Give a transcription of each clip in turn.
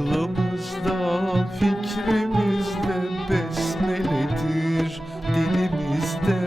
Aklımızda, fikrimizde besmeledir dilimizde.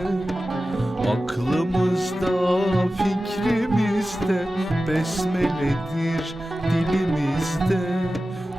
Aklımızda, fikrimizde besmeledir dilimizde.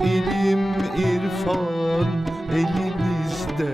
İlim, irfan elimizde,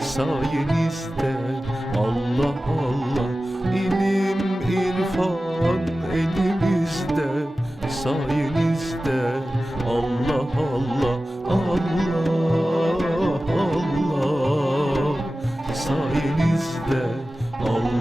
sayenizde Allah'a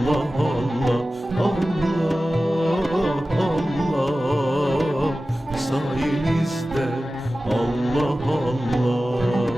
Allah Allah Allah Allah. Sayenizde Allah Allah.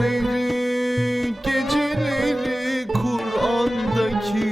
Gündüzleri, geceleri, Kur'an'daki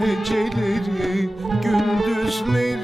heceleri Gündüzleri,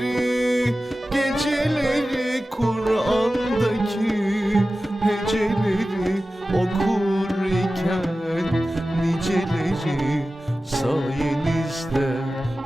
heceleri Okur iken niceleri sayenizde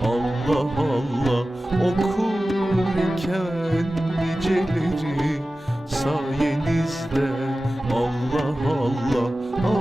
Allah Allah Okur iken niceleri sayenizde Allah Allah Allah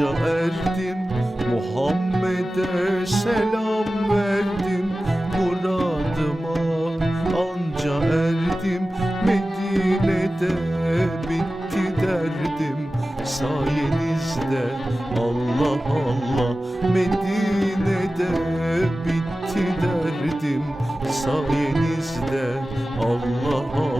anca erdim Muhammed'e selam verdim. Muradıma anca erdim. Medine'de bitti derdim. Sayenizde Allah Allah Medine'de bitti derdim. Sayenizde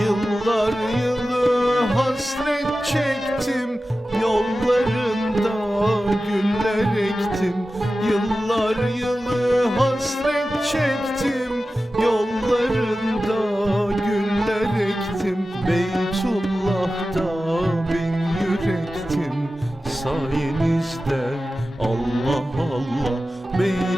Yıllar yılı hasret çektim Yollarında güller ektim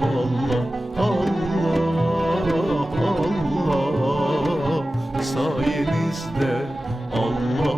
Allah Allah Allah. Sayenizde Allah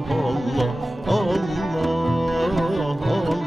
Allah Allah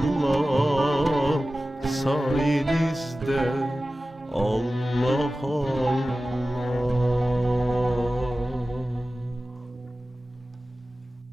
Allah. Sayenizde Allah Allah